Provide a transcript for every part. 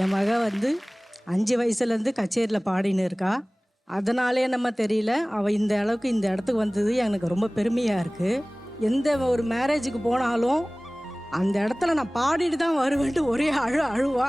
என் மக வந்து அஞ்சு வயசுலேருந்து கச்சேரியில் பாடின்னு இருக்கா. அதனாலே நம்ம தெரியல. அவள் இந்த அளவுக்கு இந்த இடத்துக்கு வந்தது எனக்கு ரொம்ப பெருமையாக இருக்குது எந்த ஒரு மேரேஜுக்கு போனாலும் அந்த இடத்துல நான் பாடிட்டு தான் வருவேன்ட்டு ஒரே அழு அழுவா.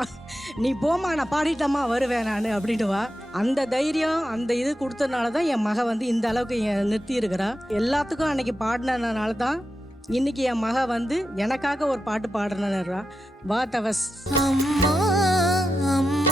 நீ போம்மா நான் பாடிட்டம்மா வருவேன் நான் அப்படின்ட்டுவா அந்த தைரியம் அந்த இது கொடுத்தனால தான் என் மக வந்து இந்த அளவுக்கு நிறுத்தி இருக்கிறா. எல்லாத்துக்கும் அன்னைக்கு பாடினதுனால தான் இன்னைக்கு என் மக வந்து எனக்காக ஒரு பாட்டு பாடுறா வா தவஸ். அம்மா. அம்மா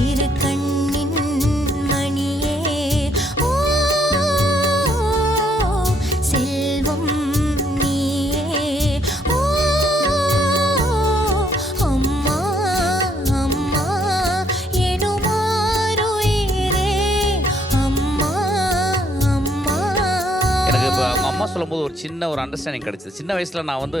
அம்மா சொல்லும்போது ஒரு சின்ன ஒரு அண்டர்ஸ்டாண்டிங் கிடைச்சது. சின்ன வயசில் நான் வந்து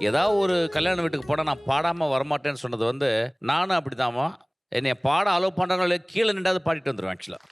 ஏதாவது ஒரு கல்யாண வீட்டுக்கு போனால் நான் பாடாமல் வரமாட்டேன்னு சொன்னது வந்து நானும் அப்படிதாம்மா என்னை பாட அலோவ் பண்ணுறாங்களே கீழே நின்றாவது பாடிட்டு வந்துடுவேன் ஆக்சுவலாக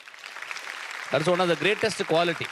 that's one of the greatest quality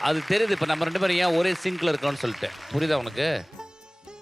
அது தெரியுது இப்போ நம்ம ரெண்டு பேரும் ஏன் ஒரே சிங்கில் இருக்கோம்னு சொல்லிட்டு. புரியுதா உனக்கு?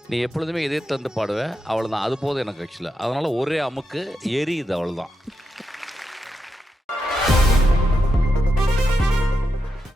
நீ எப்பொழுதுமே இதயத்துல பாடுவேன் பாடுவ அவ்வளோதான் அது போதும் எனக்கு ஆக்சுவலாக அதனால ஒரே அமுக்கு எரியுது அவ்வளோதான்